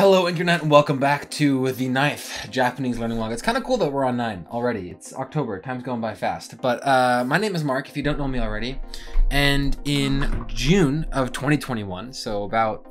Hello internet and welcome back to the ninth Japanese learning log. It's kind of cool that we're on nine already. It's October, time's going by fast. But uh, my name is Mark, if you don't know me already. And in June of 2021, so about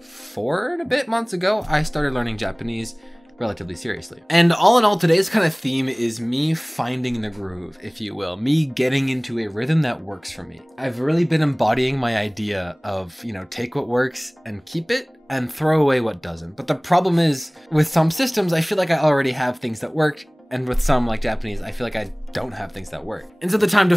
four and a bit months ago, I started learning Japanese relatively seriously. And all in all, today's kind of theme is me finding the groove, if you will, me getting into a rhythm that works for me. I've really been embodying my idea of, you know, take what works and keep it and throw away what doesn't. But the problem is with some systems, I feel like I already have things that work. And with some like Japanese, I feel like I don't have things that work. And so the time to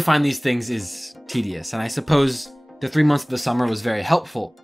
find these things is tedious. And I suppose the three months of the summer was very helpful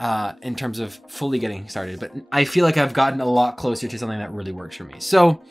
uh, in terms of fully getting started, but I feel like I've gotten a lot closer to something that really works for me. So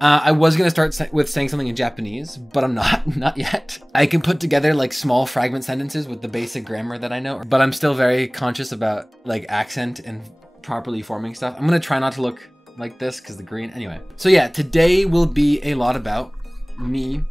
uh, I was gonna start with saying something in Japanese, but I'm not, not yet. I can put together like small fragment sentences with the basic grammar that I know, but I'm still very conscious about like accent and properly forming stuff. I'm gonna try not to look like this because the green, anyway. So yeah, today will be a lot about me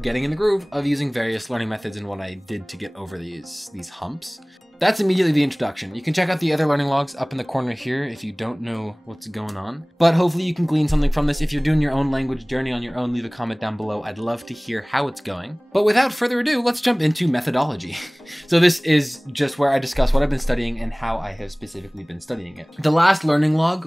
getting in the groove of using various learning methods and what I did to get over these, these humps. That's immediately the introduction. You can check out the other learning logs up in the corner here if you don't know what's going on. But hopefully you can glean something from this. If you're doing your own language journey on your own, leave a comment down below. I'd love to hear how it's going. But without further ado, let's jump into methodology. so this is just where I discuss what I've been studying and how I have specifically been studying it. The last learning log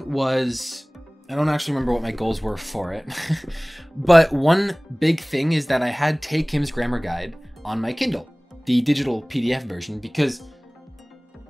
was I don't actually remember what my goals were for it. but one big thing is that I had Tae Kim's grammar guide on my Kindle, the digital PDF version, because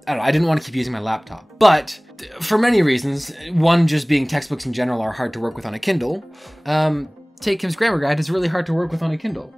I don't know, I didn't want to keep using my laptop. But for many reasons, one just being textbooks in general are hard to work with on a Kindle, um, Tae Kim's Grammar Guide is really hard to work with on a Kindle.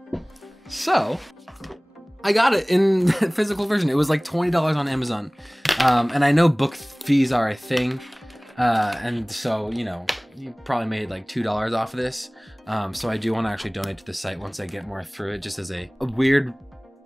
So, I got it in physical version. It was like $20 on Amazon. Um, and I know book fees are a thing. Uh, and so, you know, you probably made like $2 off of this. Um, so I do want to actually donate to the site once I get more through it, just as a, a weird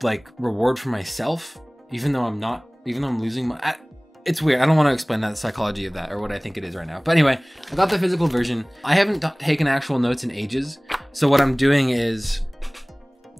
like reward for myself, even though I'm not even though I'm losing my... I, it's weird. I don't want to explain that psychology of that or what I think it is right now. But anyway, I got the physical version. I haven't taken actual notes in ages. So what I'm doing is,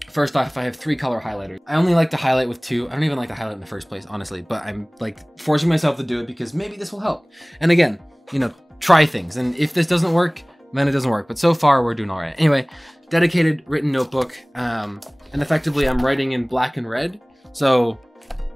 first off, I have three color highlighters. I only like to highlight with two. I don't even like to highlight in the first place, honestly. But I'm like forcing myself to do it because maybe this will help. And again, you know, try things. And if this doesn't work, then it doesn't work. But so far, we're doing all right. Anyway, dedicated written notebook. Um, and effectively, I'm writing in black and red. So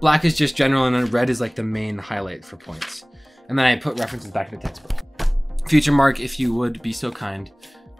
Black is just general and then red is like the main highlight for points. And then I put references back in the textbook. Future Mark, if you would be so kind,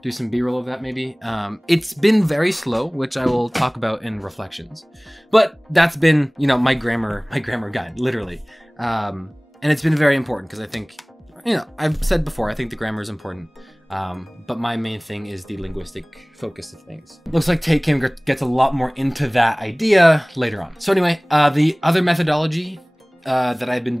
do some B-roll of that maybe. Um, it's been very slow, which I will talk about in reflections. But that's been, you know, my grammar, my grammar guide, literally. Um, and it's been very important because I think, you know, I've said before, I think the grammar is important. Um, but my main thing is the linguistic focus of things. Looks like Tae Kim gets a lot more into that idea later on. So anyway, uh, the other methodology uh, that I've been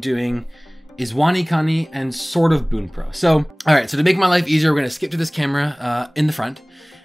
doing is WaniKani and sort of Bunpro. So, all right, so to make my life easier, we're gonna skip to this camera uh, in the front.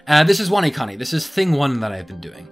Uh, this is WaniKani. This is thing one that I've been doing.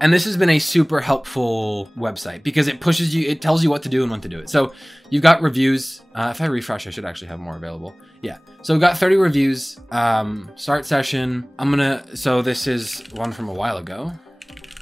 And this has been a super helpful website because it pushes you, it tells you what to do and when to do it. So you've got reviews. Uh, if I refresh, I should actually have more available. Yeah. So we've got 30 reviews. Um, start session. I'm gonna, so this is one from a while ago.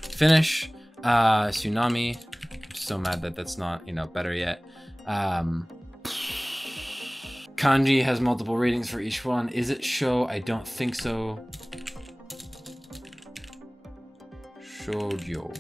Finish. Uh, tsunami. so mad that that's not, you know, better yet. Um, kanji has multiple readings for each one. Is it show? I don't think so. Shoujo.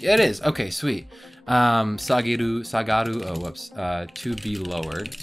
It is. Okay, sweet. Um, Sagiru, Sagaru, oh, whoops. Uh, to be lowered.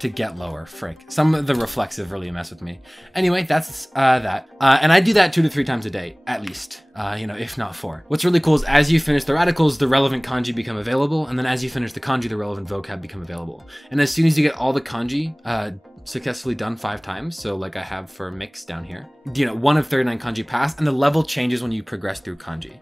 To get lower, frick. Some of the reflexive really mess with me. Anyway, that's uh, that. Uh, and I do that two to three times a day, at least. Uh, you know, if not four. What's really cool is as you finish the radicals, the relevant kanji become available. And then as you finish the kanji, the relevant vocab become available. And as soon as you get all the kanji, uh, successfully done five times. So like I have for mix down here, you know, one of 39 kanji passed and the level changes when you progress through kanji.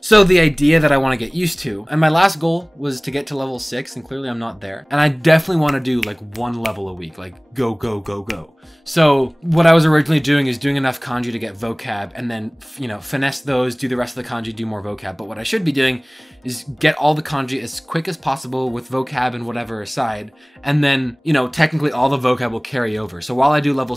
So the idea that I want to get used to, and my last goal was to get to level six and clearly I'm not there. And I definitely want to do like one level a week, like go, go, go, go. So what I was originally doing is doing enough kanji to get vocab and then, you know, finesse those, do the rest of the kanji, do more vocab. But what I should be doing is get all the kanji as quick as possible with vocab and whatever aside. And then, you know, technically all the vocab will carry over. So while I do level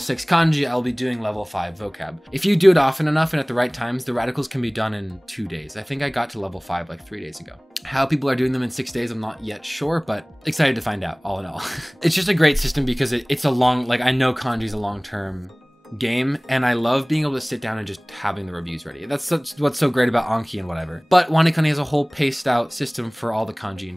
six kanji, I'll be doing level five vocab. If you do it often enough and at the right times, the radicals can be done in two days. I think I got to level five like three days ago. How people are doing them in six days, I'm not yet sure, but excited to find out all in all. it's just a great system because it, it's a long, like I know kanji's a long-term game and I love being able to sit down and just having the reviews ready. That's such, what's so great about Anki and whatever. But WaniKani has a whole paced out system for all the kanji in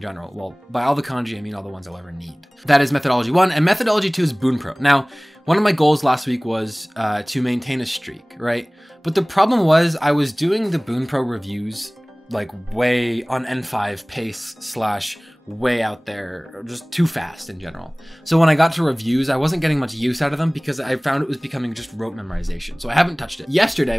general. Well, by all the kanji, I mean all the ones I'll ever need. That is methodology one and methodology two is Bunpro. Now, one of my goals last week was uh, to maintain a streak, right? But the problem was I was doing the Bunpro reviews like way on N5 pace slash way out there, just too fast in general. So when I got to reviews, I wasn't getting much use out of them because I found it was becoming just rote memorization. So I haven't touched it. Yesterday,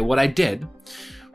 what I did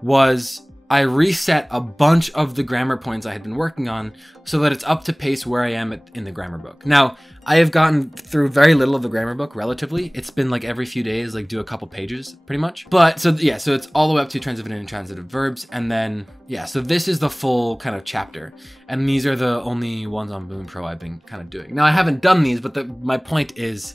was I reset a bunch of the grammar points I had been working on so that it's up to pace where I am in the grammar book. Now, I have gotten through very little of the grammar book relatively. It's been like every few days, like do a couple pages pretty much. But so yeah, so it's all the way up to transitive and intransitive verbs. And then, yeah, so this is the full kind of chapter. And these are the only ones on Bunpro I've been kind of doing. Now I haven't done these, but the, my point is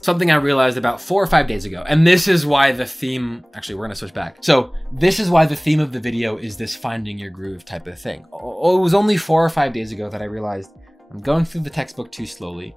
something I realized about four or five days ago. And this is why the theme, actually we're gonna switch back. So this is why the theme of the video is this finding your groove type of thing. Oh, it was only four or five days ago that I realized I'm going through the textbook too slowly.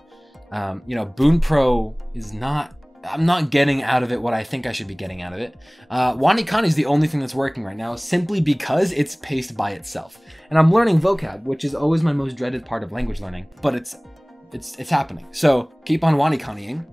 Um, you know, Bunpro is not, I'm not getting out of it what I think I should be getting out of it. Uh, WaniKani is the only thing that's working right now simply because it's paced by itself. And I'm learning vocab, which is always my most dreaded part of language learning, but it's, it's, it's happening. So keep on WaniKaniing.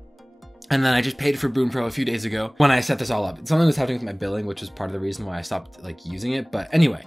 And then I just paid for Bunpro a few days ago when I set this all up. Something was happening with my billing, which was part of the reason why I stopped like using it. But anyway,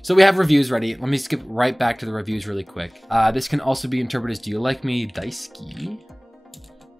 so we have reviews ready. Let me skip right back to the reviews really quick. Uh, this can also be interpreted as, do you like me daisuki?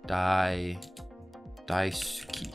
Dai, daisuki.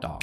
Da.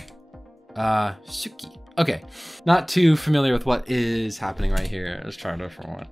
Uh, suki. Okay, not too familiar with what is happening right here. Let's try a different one.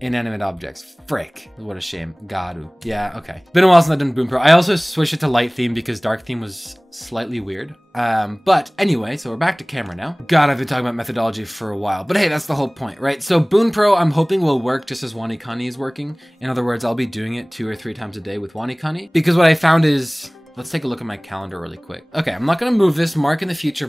Inanimate objects. Frick. What a shame. Garu. Yeah, okay. Been a while since I've done pro I also switched it to light theme because dark theme was slightly weird. Um, but anyway, so we're back to camera now. God, I've been talking about methodology for a while, but hey, that's the whole point, right? So Bunpro, I'm hoping will work just as WaniKani is working. In other words, I'll be doing it two or three times a day with WaniKani because what I found is, let's take a look at my calendar really quick. Okay, I'm not gonna move this, mark in the future,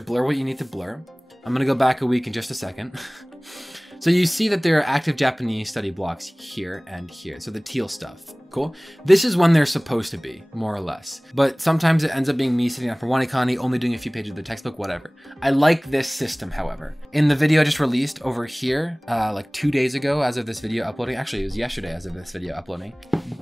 blur what you need to blur. I'm gonna go back a week in just a second. So you see that there are active Japanese study blocks here and here. So the teal stuff. Cool. This is when they're supposed to be, more or less. But sometimes it ends up being me sitting down for WaniKani, only doing a few pages of the textbook, whatever. I like this system, however. In the video I just released over here, uh, like two days ago as of this video uploading, actually it was yesterday as of this video uploading,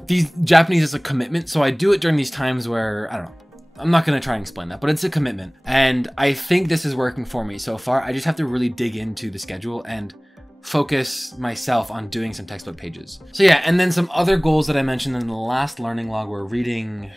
these Japanese is a commitment. So I do it during these times where, I don't know, I'm not gonna try and explain that, but it's a commitment. And I think this is working for me so far. I just have to really dig into the schedule and focus myself on doing some textbook pages. So yeah, and then some other goals that I mentioned in the last learning log were reading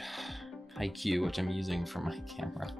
Haikyuu, which I'm using for my camera.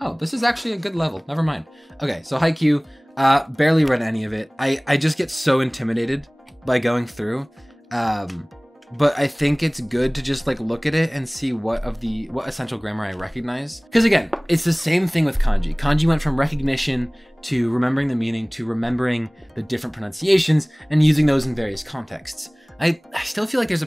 Oh, this is actually a good level. Never mind. Okay, so Haikyuu, uh, barely read any of it. I, I just get so intimidated by going through. Um, but I think it's good to just like look at it and see what of the what essential grammar I recognize. Because again, it's the same thing with kanji. Kanji went from recognition to remembering the meaning to remembering the different pronunciations and using those in various contexts. I, I still feel like there's a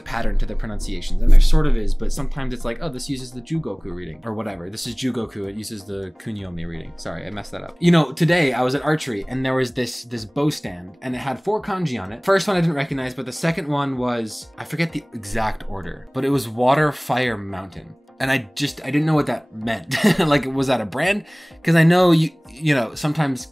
pattern to the pronunciations, and there sort of is, but sometimes it's like, oh, this uses the Jugoku reading, or whatever. This is Jugoku, it uses the Kunyomi reading. Sorry, I messed that up. You know, today I was at archery, and there was this this bow stand, and it had four kanji on it. First one I didn't recognize, but the second one was, I forget the exact order, but it was Water, Fire, Mountain and I just I didn't know what that meant. like, was that a brand? Because I know you you know sometimes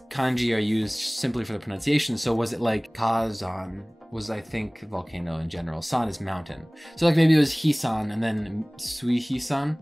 kanji are used simply for the pronunciation. So was it like Kazan was I think volcano in general. San is mountain. So like maybe it was Hisan and then Sui Hisan.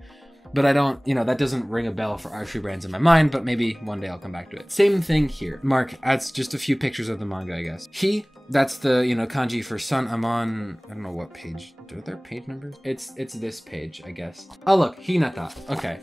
But I don't, you know, that doesn't ring a bell for archery brands in my mind, but maybe one day I'll come back to it. Same thing here. Mark adds just a few pictures of the manga, I guess. He, that's the, you know, kanji for sun. I'm on, I don't know what page. Are there page numbers? It's it's this page, I guess. Oh, look, Hinata. Okay.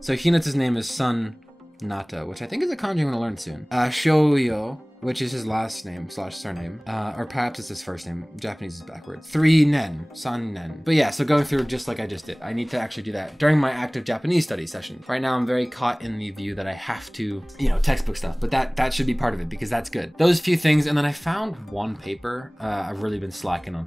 So Hinata's name is Sun Nata, which I think is a kanji I'm to learn soon. Uh, Shoyo which is his last name slash surname, uh, or perhaps it's his first name. Japanese is backward. Three Nen, San Nen. But yeah, so going through just like I just did, I need to actually do that during my active Japanese study session. Right now, I'm very caught in the view that I have to, you know, textbook stuff, but that that should be part of it because that's good. Those few things, and then I found one paper. Uh, I've really been slacking on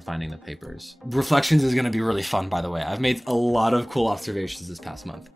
finding the papers. Reflections is going to be really fun, by the way. I've made a lot of cool observations this past month.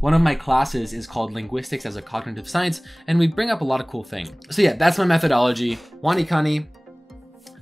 One of my classes is called Linguistics as a Cognitive Science, and we bring up a lot of cool things. So yeah, that's my methodology. WaniKani,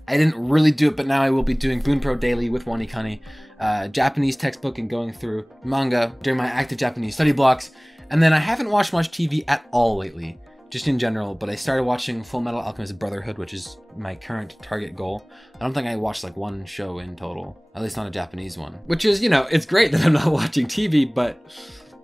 I didn't really do it, but now I will be doing Bunpro daily with WaniKani, uh, Japanese textbook and going through manga during my active Japanese study blocks. And then I haven't watched much TV at all lately, just in general, but I started watching Fullmetal Alchemist Brotherhood, which is my current target goal. I don't think I watched like one show in total, at least not a Japanese one, which is, you know, it's great that I'm not watching TV, but,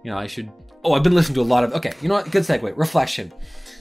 you know, I should. Oh, I've been listening to a lot of. Okay, you know what? Good segue. Reflection.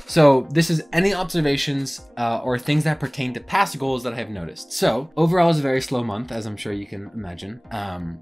So this is any observations uh, or things that pertain to past goals that I have noticed. So overall is a very slow month, as I'm sure you can imagine. Um,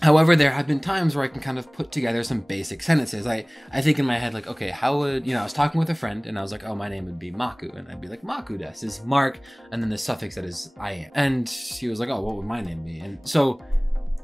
however, there have been times where I can kind of put together some basic sentences. I, I think in my head, like, okay, how would, you know, I was talking with a friend and I was like, oh, my name would be Maku. And I'd be like, Maku des is Mark. And then the suffix that is I am. And he was like, oh, what would my name be? And so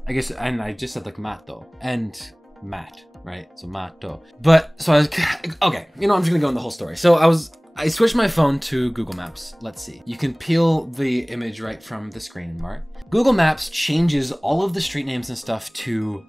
I guess, and I just said like Mato and Matt right? So Mato. But so I was okay. You know, I'm just gonna go in the whole story. So I was I switched my phone to Google Maps. Let's see. You can peel the image right from the screen, Mark. Google Maps changes all of the street names and stuff to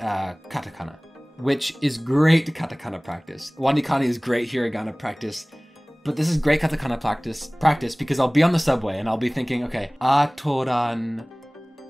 uh, katakana, which is great katakana practice. WaniKani is great hiragana practice. But this is great katakana practice practice because I'll be on the subway and I'll be thinking, okay, atoran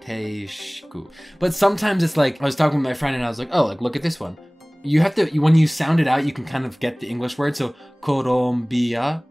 Teishku. But sometimes it's like I was talking with my friend and I was like, oh, like look at this one. You have to when you sound it out, you can kind of get the English word. So Colombia,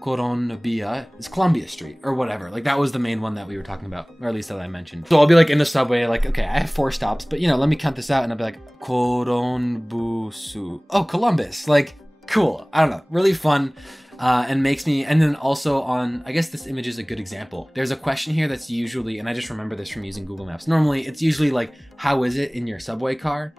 Colombia is Columbia Street or whatever. Like that was the main one that we were talking about, or at least that I mentioned. So I'll be like in the subway, like okay, I have four stops, but you know, let me count this out, and I'll be like Coronbusu. Oh, Columbus. Like cool. I don't know, really fun uh, and makes me, and then also on, I guess this image is a good example. There's a question here that's usually, and I just remember this from using Google Maps. Normally it's usually like, how is it in your subway car?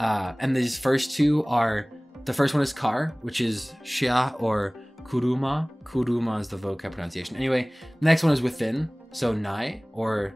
Uh, and these first two are, the first one is car, which is shia or kuruma. Kuruma is the vocab pronunciation. Anyway, the next one is within, so nai or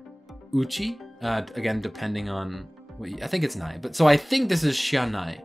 uchi. Uh, again, depending on what you, I think it's nai, but so I think this is shianai,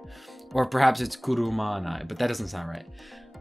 or perhaps it's kuruma nai, but that doesn't sound right.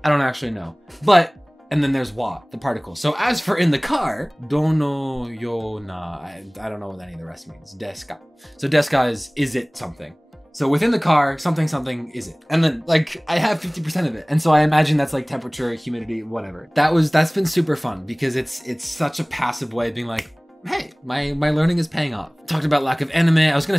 I don't actually know. But and then there's wa, the particle. So as for in the car, dono yo na, I, I don't know what any of the rest means. Deska. So deska is is it something. So within the car, something something is it. And then like I have 50% of it. And so I imagine that's like temperature, humidity, whatever. That was that's been super fun because it's it's such a passive way of being like, hey, my, my learning is paying off. Talked about lack of anime. I was gonna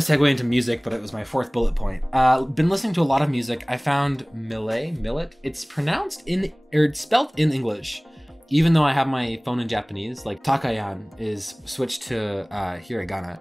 segue into music, but it was my fourth bullet point. Uh, been listening to a lot of music. I found Millet, Millet. It's pronounced in, or it's spelled in English. Even though I have my phone in Japanese, like Takayan is switched to uh, hiragana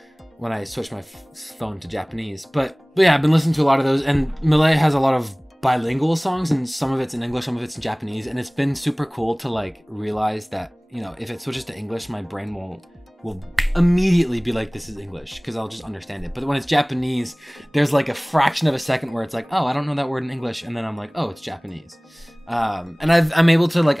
when I switch my phone to Japanese. But, but yeah, I've been listening to a lot of those, and Millet has a lot of bilingual songs, and some of it's in English, some of it's in Japanese, and it's been super cool to like realize that you know if it switches to English, my brain will will immediately be like, this is English, because I'll just understand it. But when it's Japanese, there's like a fraction of a second where it's like, oh, I don't know that word in English. And then I'm like, oh, it's Japanese. Um, and i am able to like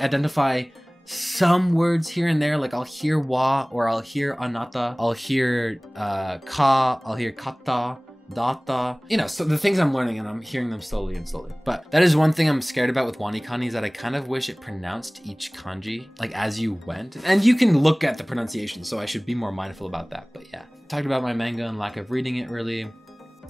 identify some words here and there. Like I'll hear wa or I'll hear anata. I'll hear uh, ka. I'll hear kata data, you know, so the things I'm learning and I'm hearing them slowly and slowly. But that is one thing I'm scared about with WaniKani is that I kind of wish it pronounced each kanji like as you went. And you can look at the pronunciation, so I should be more mindful about that. But yeah, talked about my manga and lack of reading it really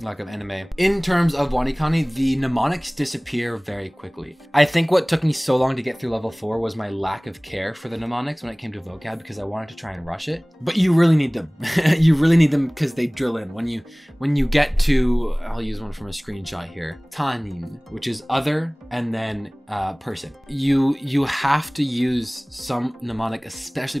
lack of anime. In terms of WaniKani, the mnemonics disappear very quickly. I think what took me so long to get through level 4 was my lack of care for the mnemonics when it came to vocab because I wanted to try and rush it. But you really need them. you really need them because they drill in. When you when you get to, I'll use one from a screenshot here, tanin, which is other and then uh, person. You, you have to use some mnemonic, especially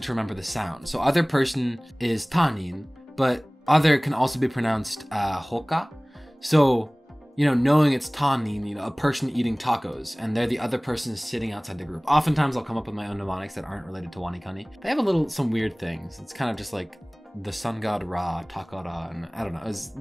to remember the sound. So other person is tanin, but other can also be pronounced uh, hoka. So, you know, knowing it's tanin, you know, a person eating tacos, and they're the other person sitting outside the group. Oftentimes, I'll come up with my own mnemonics that aren't related to WaniKani. They have a little, some weird things. It's kind of just like the sun god Ra, Takara, and I don't know. Was,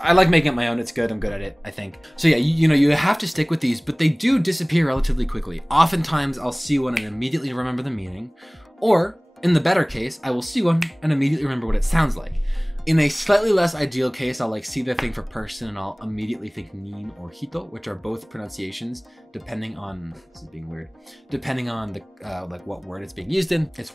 I like making it my own. It's good. I'm good at it, I think. So yeah, you, you, know, you have to stick with these, but they do disappear relatively quickly. Oftentimes, I'll see one and immediately remember the meaning, or in the better case, I will see one and immediately remember what it sounds like. In a slightly less ideal case, I'll like see the thing for person and I'll immediately think nin or hito, which are both pronunciations depending on, this is being weird, depending on the, uh, like what word it's being used in, it's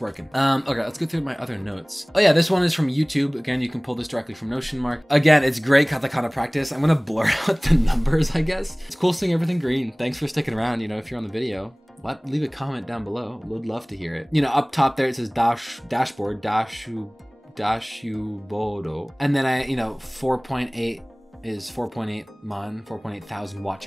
working. Um, okay, let's go through my other notes. Oh yeah, this one is from YouTube. Again, you can pull this directly from Notion Mark. Again, it's great katakana practice. I'm gonna blur out the numbers, I guess. It's cool seeing everything green. Thanks for sticking around, you know, if you're on the video leave a comment down below. Would love to hear it. You know, up top there it says dash dashboard dashu dashubodo, and then I you know 4.8 is 4.8 mon, 4.8 thousand watch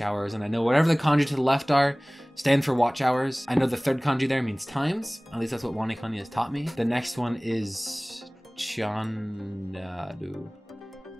hours, and I know whatever the kanji to the left are stand for watch hours. I know the third kanji there means times. At least that's what Wanikani has taught me. The next one is chanadu,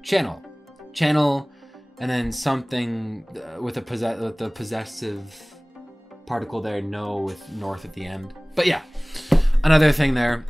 channel, channel, and then something uh, with a possess with the possessive particle there, no with north at the end. But yeah, another thing there.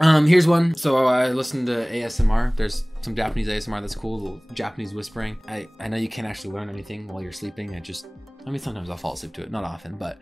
Um, here's one. So I listened to ASMR. There's some Japanese ASMR that's cool, little Japanese whispering. I, I know you can't actually learn anything while you're sleeping. I just, I mean, sometimes I'll fall asleep to it, not often, but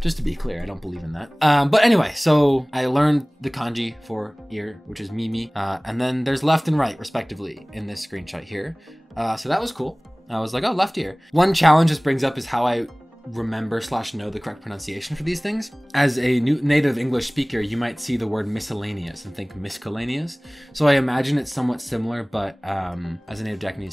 just to be clear, I don't believe in that. Um, but anyway, so I learned the kanji for ear, which is mimi, uh, and then there's left and right, respectively, in this screenshot here. Uh, so that was cool. I was like, oh, left ear. One challenge this brings up is how I remember slash know the correct pronunciation for these things. As a new native English speaker, you might see the word miscellaneous and think miscellaneous. So I imagine it's somewhat similar, but um, as a native Japanese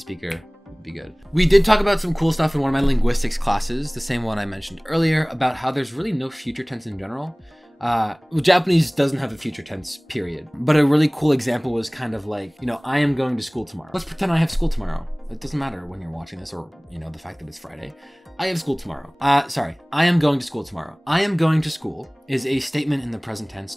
speaker, it would be good. We did talk about some cool stuff in one of my linguistics classes, the same one I mentioned earlier, about how there's really no future tense in general. Uh, well, Japanese doesn't have a future tense period, but a really cool example was kind of like, you know, I am going to school tomorrow. Let's pretend I have school tomorrow. It doesn't matter when you're watching this or, you know, the fact that it's Friday. I have school tomorrow. Uh, sorry, I am going to school tomorrow. I am going to school is a statement in the present tense.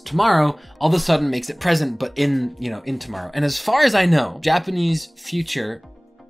Tomorrow all of a sudden makes it present, but in, you know, in tomorrow. And as far as I know, Japanese future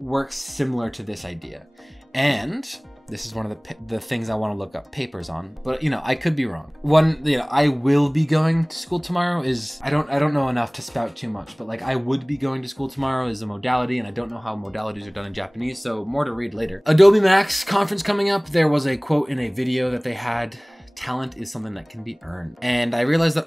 works similar to this idea. And this is one of the, the things I want to look up papers on, but you know, I could be wrong. One, you know, I will be going to school tomorrow is, I don't, I don't know enough to spout too much, but like I would be going to school tomorrow is a modality and I don't know how modalities are done in Japanese, so more to read later. Adobe Max conference coming up. There was a quote in a video that they had talent is something that can be earned. And I realized that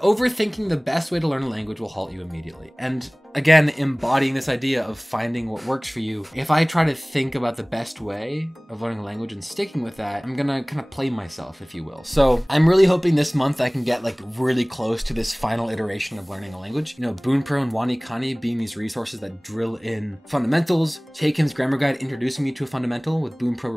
overthinking the best way to learn a language will halt you immediately. And again, embodying this idea of finding what works for you. If I try to think about the best way of learning a language and sticking with that, I'm gonna kind of play myself, if you will. So I'm really hoping this month I can get like really close to this final iteration of learning a language. You know, Bunpro and Wanikani being these resources that drill in fundamentals, Tae Kim's grammar guide introducing me to a fundamental with Bunpro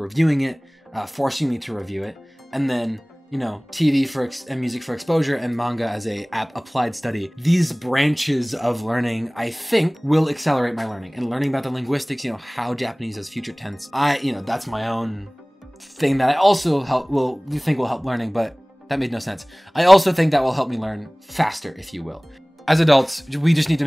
reviewing it, uh, forcing me to review it, and then you know, TV for and music for exposure and manga as a app applied study. These branches of learning, I think, will accelerate my learning and learning about the linguistics, you know, how Japanese has future tense. I, you know, that's my own thing that I also help will you think will help learning, but that made no sense. I also think that will help me learn faster, if you will. As adults, we just need to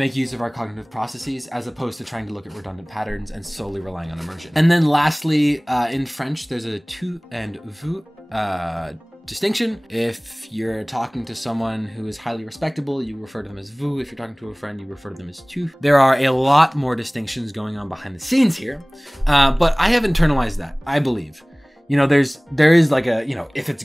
make use of our cognitive processes as opposed to trying to look at redundant patterns and solely relying on immersion. And then lastly, uh, in French, there's a tu and vous uh, distinction. If you're talking to someone who is highly respectable, you refer to them as vous. If you're talking to a friend, you refer to them as tu. There are a lot more distinctions going on behind the scenes here, uh, but I have internalized that, I believe. You know, there's there is like a you know if it's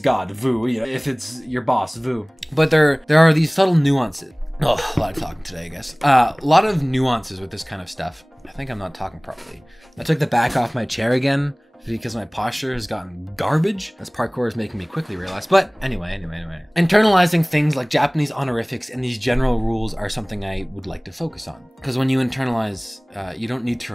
God, vous. You know, if it's your boss, vous. But there there are these subtle nuances. Oh, a lot of talking today, I guess. Uh, a lot of nuances with this kind of stuff. I think I'm not talking properly. I took the back off my chair again because my posture has gotten garbage, as parkour is making me quickly realize. But anyway, anyway, anyway. Internalizing things like Japanese honorifics and these general rules are something I would like to focus on. Because when you internalize, uh, you don't need to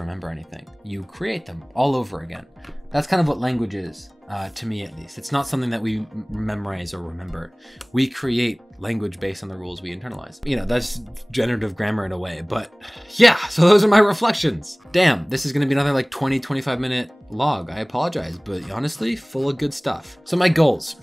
remember anything. You create them all over again. That's kind of what language is, uh, to me at least. It's not something that we memorize or remember. We create language based on the rules we internalize. You know, that's generative grammar in a way, but yeah, so those are my reflections. Damn, this is gonna be another like 20, 25 minute log. I apologize, but honestly, full of good stuff. So my goals.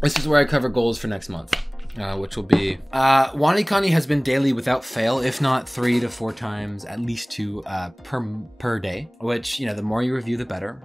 This is where I cover goals for next month. Uh, which will be uh, Wanikani has been daily without fail, if not three to four times, at least two uh, per per day. Which you know, the more you review, the better,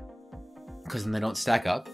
because then they don't stack up.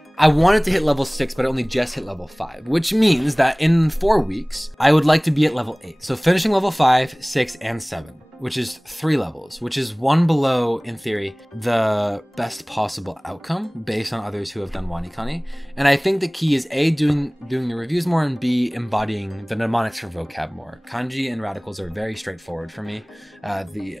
I wanted to hit level six, but I only just hit level five, which means that in four weeks, I would like to be at level eight. So finishing level five, six, and seven. which is three levels, which is one below, in theory, the best possible outcome based on others who have done WaniKani. And I think the key is A, doing doing the reviews more, and B, embodying the mnemonics for vocab more. Kanji and radicals are very straightforward for me. Uh, the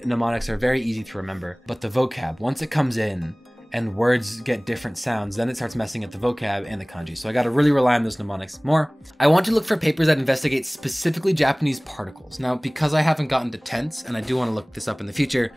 mnemonics are very easy to remember, but the vocab, once it comes in, and words get different sounds, then it starts messing at the vocab and the kanji. So I gotta really rely on those mnemonics more. I want to look for papers that investigate specifically Japanese particles. Now, because I haven't gotten to tense, and I do want to look this up in the future,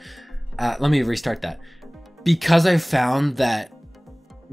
uh, let me restart that. Because I found that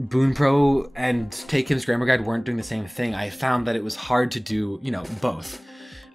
Bunpro and Tae Kim's Grammar Guide weren't doing the same thing, I found that it was hard to do, you know, both.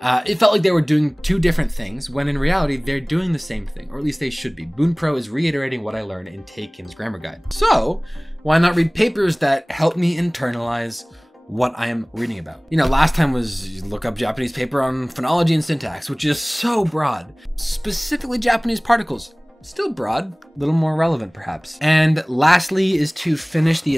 Uh, it felt like they were doing two different things, when in reality, they're doing the same thing, or at least they should be. Bunpro is reiterating what I learned in Tae Kim's Grammar Guide. So, why not read papers that help me internalize what I am reading about. You know, last time was look up Japanese paper on phonology and syntax, which is so broad. Specifically Japanese particles. Still broad, a little more relevant perhaps. And lastly is to finish the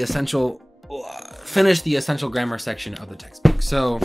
essential finish the essential grammar section of the textbook. So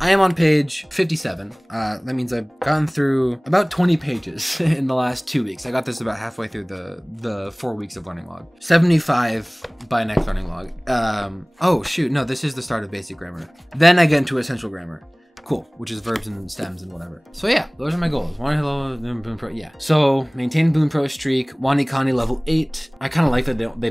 I am on page 57. Uh, that means I've gone through about 20 pages in the last two weeks. I got this about halfway through the, the four weeks of learning log. 75 by next learning log. Um, oh shoot, no, this is the start of basic grammar. Then I get into essential grammar. Cool, which is verbs and stems and whatever. So yeah, those are my goals. One hello, Bunpro, yeah. So maintain Bunpro streak, WaniKani level eight. I kind of like that they don't, they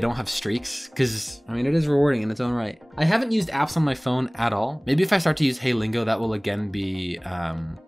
don't have streaks because I mean it is rewarding in its own right. I haven't used apps on my phone at all. Maybe if I start to use Hey Lingo, that will again be um,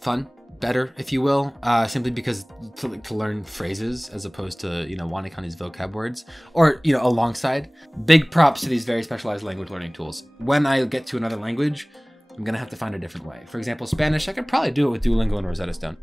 fun better, if you will, uh, simply because to, to, learn phrases as opposed to, you know, WaniKani's vocab words or, you know, alongside. Big props to these very specialized language learning tools. When I get to another language, I'm gonna have to find a different way. For example, Spanish, I could probably do it with Duolingo and Rosetta Stone,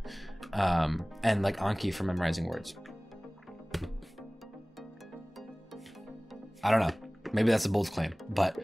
um, and like Anki for memorizing words. I don't know. Maybe that's a bold claim, but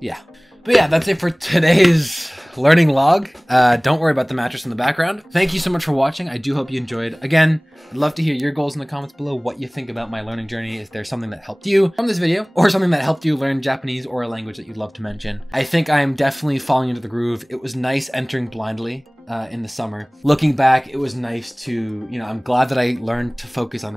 yeah. But yeah, that's it for today's learning log. Uh, don't worry about the mattress in the background. Thank you so much for watching. I do hope you enjoyed. Again, I'd love to hear your goals in the comments below, what you think about my learning journey. Is there something that helped you from this video or something that helped you learn Japanese or a language that you'd love to mention? I think I am definitely falling into the groove. It was nice entering blindly uh, in the summer. Looking back, it was nice to, you know, I'm glad that I learned to focus on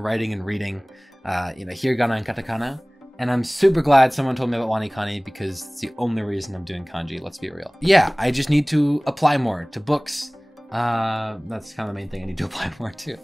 writing and reading, uh, you know, hiragana and katakana. And I'm super glad someone told me about WaniKani because it's the only reason I'm doing kanji, let's be real. Yeah, I just need to apply more to books. Uh, that's kind of the main thing I need to apply more to.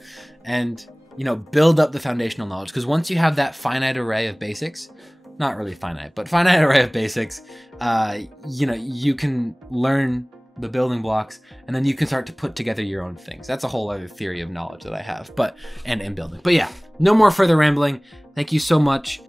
And, you know, build up the foundational knowledge. Because once you have that finite array of basics, not really finite, but finite array of basics, uh, you know, you can learn the building blocks and then you can start to put together your own things. That's a whole other theory of knowledge that I have, but, and in building. But yeah, no more further rambling. Thank you so much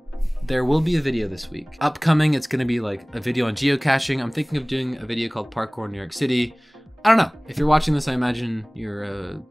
there will be a video this week. Upcoming, it's gonna be like a video on geocaching. I'm thinking of doing a video called Parkour in New York City. I don't know. If you're watching this, I imagine you're a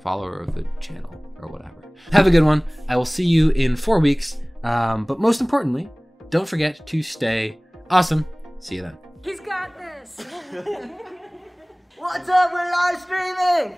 follower of the channel or whatever. Have a good one. I will see you in four weeks. Um, but most importantly, don't forget to stay awesome. See you then. He's got this. What's up? We're live streaming.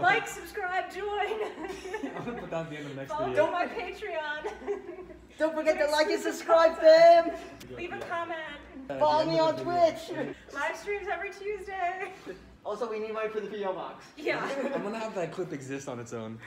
like, subscribe, join. I'm gonna put that at the end of the next Follow video. my Patreon. Don't forget to like and subscribe, fam. Leave a comment. Follow me on Twitch. Live streams every Tuesday. Also, we need money for the PO box. Yeah. I'm gonna have that clip exist on its own.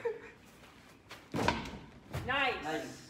Nice. Nice.